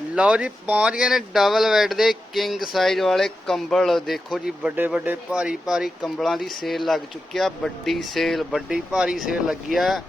ਲਓ ਜੀ, ਪਹੁੰਚ ਗਏ ਨੇ ਡਬਲ ਬੈੱਡ ਦੇ ਕਿੰਗ ਸਾਈਜ਼ ਵਾਲੇ ਕੰਬਲ। ਦੇਖੋ ਜੀ, ਵੱਡੇ ਵੱਡੇ ਭਾਰੀ ਭਾਰੀ ਕੰਬਲਾਂ ਦੀ ਸੇਲ ਲੱਗ ਚੁੱਕੀ ਆ। ਵੱਡੀ ਸੇਲ ਵੱਡੀ ਭਾਰੀ ਸੇਲ ਲੱਗੀ ਆ।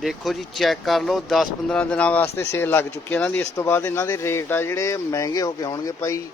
ਦੇਖੋ ਜੀ ਚੈੱਕ ਕਰ ਲਓ 10-15 ਦਿਨਾਂ ਵਾਸਤੇ ਸੇਲ ਲੱਗ ਚੁੱਕੀ ਇਹਨਾਂ ਦੀ। ਇਸ ਤੋਂ ਬਾਅਦ ਇਹਨਾਂ ਦੇ ਰੇਟ ਆ ਜਿਹੜੇ ਮਹਿੰਗੇ ਹੋ ਕੇ ਹੋਣਗੇ ਭਾਈ।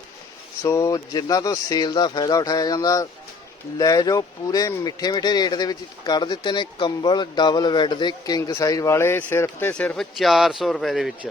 ਸੋ ਜਿੰਨਾ ਤੋਂ ਸੇਲ ਦਾ ਫਾਇਦਾ ਉਠਾਇਆ ਜਾਂਦਾ, ਲੈ ਜਾਓ, ਪੂਰੇ ਮਿੱਠੇ ਮਿੱਠੇ ਰੇਟ ਦੇ ਵਿੱਚ ਕੱਢ ਦਿੱਤੇ ਨੇ ਕੰਬਲ ਡਬਲ ਬੈੱਡ ਦੇ ਕਿੰਗ ਸਾਈਜ਼ ਵਾਲੇ, ਸਿਰਫ ਤੇ ਸਿਰਫ 400 ਰੁਪਏ ਦੇ ਵਿੱਚ।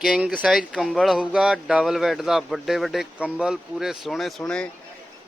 ਕਿੰਗ ਸਾਈਜ਼ ਕੰਬਲ ਹੋਊਗਾ, ਡਬਲ ਬੈੱਡ ਦਾ, ਵੱਡੇ ਵੱਡੇ ਕੰਬਲ, ਪੂਰੇ ਸੋਹਣੇ ਸੋਹਣੇ।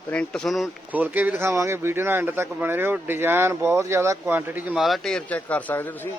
ਪ੍ਰਿੰਟ ਤੁਹਾਨੂੰ ਖੋਲ ਕੇ ਵੀ ਦਿਖਾਵਾਂਗੇ, ਵੀਡੀਓ ਨਾਲ ਐਂਡ ਤੱਕ ਬਣੇ ਰਹੋ। ਡਿਜ਼ਾਈਨ ਬਹੁਤ ਜ਼ਿਆਦਾ ਕੁਆਂਟੀਟੀ 'ਚ ਮਾਲਾ ਢੇਰ ਚੈੱਕ ਕਰ ਸਕਦੇ ਹੋ ਤੁਸੀਂ।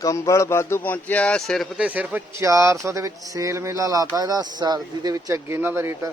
ਕੰਬਲ ਵਾਧੂ ਪਹੁੰਚਿਆ, ਸਿਰਫ ਤੇ ਸਿਰਫ 400 ਦੇ ਵਿੱਚ ਸੇਲ ਮੇਲਾ ਲਾਤਾ ਇਹਦਾ। ਸਰਦੀ ਦੇ ਵਿੱਚ ਅੱਗੇ ਇਹਨਾਂ ਦਾ ਰੇਟ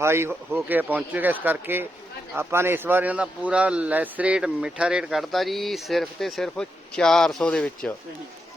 ਹਾਈ ਹੋ ਕੇ ਪਹੁੰਚੇਗਾ ਇਸ ਕਰਕੇ। ਆਪਾਂ ਨੇ ਇਸ ਵਾਰ ਇਹਨਾਂ ਦਾ ਪੂਰਾ ਲੈਸ ਰੇਟ ਮਿੱਠਾ ਰੇਟ ਕੱਢਤਾ ਜੀ, ਸਿਰਫ ਤੇ ਸਿਰਫ 400 ਦੇ ਵਿੱਚ।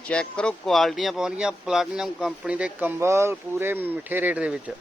ਚੈੱਕ ਕਰੋ, ਕੁਆਲਿਟੀਆਂ ਪਾਉਣੀਆਂ ਪਲਾਟੀਨਮ ਕੰਪਨੀ ਦੇ ਕੰਬਲ ਪੂਰੇ ਮਿੱਠੇ ਰੇਟ ਦੇ ਵਿੱਚ।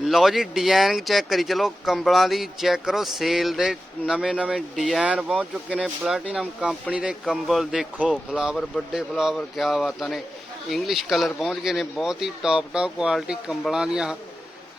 ਲਓ ਜੀ ਡਿਜ਼ਾਈਨ ਚੈੱਕ ਕਰੀ ਚਲੋ, ਕੰਬਲਾਂ ਦੀ ਚੈੱਕ ਕਰੋ ਸੇਲ ਦੇ ਨਵੇਂ ਨਵੇਂ ਡਿਜ਼ਾਈਨ ਪਹੁੰਚ ਚੁੱਕੇ ਨੇ ਪਲਾਟੀਨਮ ਕੰਪਨੀ ਦੇ ਕੰਬਲ। ਦੇਖੋ ਫਲਾਵਰ ਵੱਡੇ ਫਲਾਵਰ ਕਿਆ ਬਾਤਾਂ ਨੇ। ਇੰਗਲਿਸ਼ ਕਲਰ ਪਹੁੰਚ ਗਏ ਨੇ, ਬਹੁਤ ਹੀ ਟੌਪ ਟੌਪ ਕੁਆਲਿਟੀ ਕੰਬਲਾਂ ਦੀਆਂ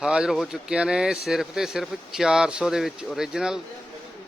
ਹਾਜ਼ਰ ਹੋ ਚੁੱਕੀਆਂ ਨੇ। ਸਿਰਫ ਤੇ ਸਿਰਫ 400 ਦੇ ਵਿੱਚ ਓਰੀਜਨਲ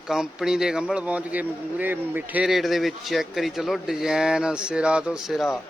ਕੰਪਨੀ ਦੇ ਕੰਬਲ ਪਹੁੰਚ ਕੇ ਪੂਰੇ ਮਿੱਠੇ ਰੇਟ ਦੇ ਵਿੱਚ। ਚੈੱਕ ਕਰੀ ਚਲੋ ਡਿਜ਼ਾਈਨ ਸਿਰਾ ਤੋਂ ਸਿਰਾ।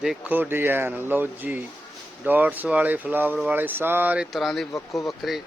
ਦੇਖੋ ਡਿਜ਼ਾਈਨ ਲਓ ਜੀ। ਡਾਟਸ ਵਾਲੇ ਫਲਾਵਰ ਵਾਲੇ ਸਾਰੇ ਤਰ੍ਹਾਂ ਦੇ ਵੱਖੋ ਵੱਖਰੇ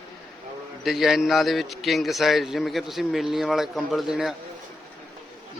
ਡਿਜ਼ਾਈਨਾਂ ਦੇ ਵਿੱਚ ਕਿੰਗ ਸਾਈਜ਼ ਜਿਵੇਂ ਕਿ ਤੁਸੀਂ ਮਿਲਨੀਆਂ ਵਾਲੇ ਕੰਬਲ ਦੇਣੇ। ਆ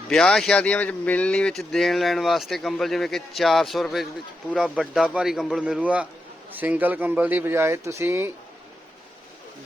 ਵਿਆਹ ਸ਼ਾਦੀਆਂ ਵਿੱਚ ਮਿਲਣੀ ਵਿੱਚ ਦੇਣ ਲੈਣ ਵਾਸਤੇ ਕੰਬਲ ਜਿਵੇਂ ਕਿ 400 ਰੁਪਏ ਵਿੱਚ ਪੂਰਾ ਵੱਡਾ ਭਾਰੀ ਕੰਬਲ ਮਿਲੂਗਾ। ਸਿੰਗਲ ਕੰਬਲ ਦੀ ਬਜਾਏ ਤੁਸੀਂ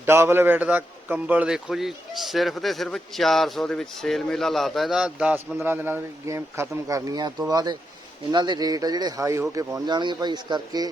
ਡਬਲ ਬੈੱਡ ਦਾ ਕੰਬਲ ਦੇਖੋ ਜੀ, ਸਿਰਫ ਤੇ ਸਿਰਫ 400 ਦੇ ਵਿੱਚ ਸੇਲ ਮੇਲਾ ਲਾਤਾ ਇਹਦਾ। 10-15 ਦਿਨਾਂ ਦੇ ਗੇਮ ਖਤਮ ਕਰਨੀ ਹੈ ਤੋਂ ਬਾਅਦ ਇਹਨਾਂ ਦੇ ਰੇਟ ਆ ਜਿਹੜੇ ਹਾਈ ਹੋ ਕੇ ਪਹੁੰਚ ਜਾਣਗੇ ਭਾਈ। ਇਸ ਕਰਕੇ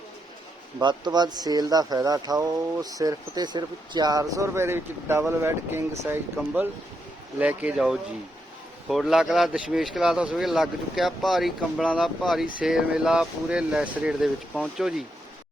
ਵੱਧ ਤੋਂ ਵੱਧ ਸੇਲ ਦਾ ਫਾਇਦਾ ਉਠਾਓ। ਸਿਰਫ ਤੇ ਸਿਰਫ 400 ਰੁਪਏ ਦੇ ਵਿੱਚ ਡਬਲ ਬੈੱਡ ਕਿੰਗ ਸਾਈਜ਼ ਕੰਬਲ ਲੈ ਕੇ ਜਾਓ ਜੀ। ਹੋਡਲਾ ਕਲਾ ਦਸ਼ਮੇਸ਼ ਕਲਾ ਦਾ ਵੇਲੇ ਲੱਗ ਚੁੱਕਿਆ ਭਾਰੀ ਕੰਬਲਾਂ ਦਾ, ਭਾਰੀ ਸੇਲ ਮੇਲਾ, ਪੂਰੇ ਲੈਸ ਰੇਟ ਦੇ ਵਿੱਚ ਪਹੁੰਚੋ ਜੀ।